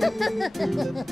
Ha ha ha ha ha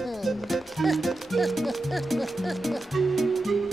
ha!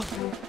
Oh.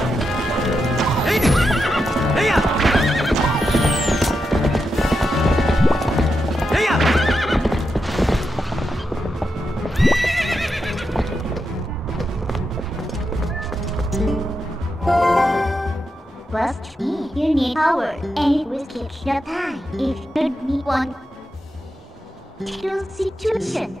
Constitution.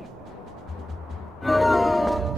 Huh.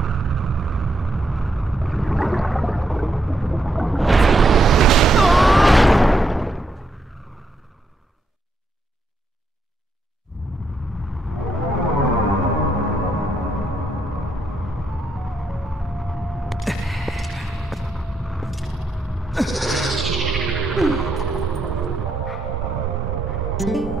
you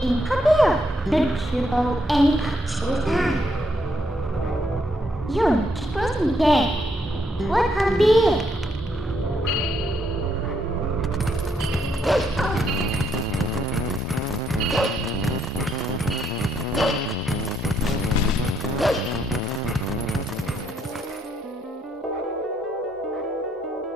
ingebeeld. Dankjewel en ik zit aan. Jong, ik was What Wat?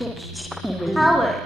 education Howard.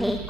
Power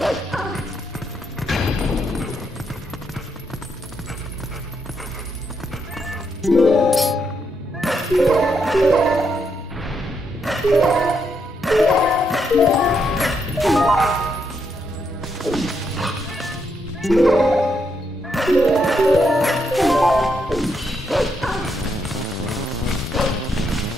我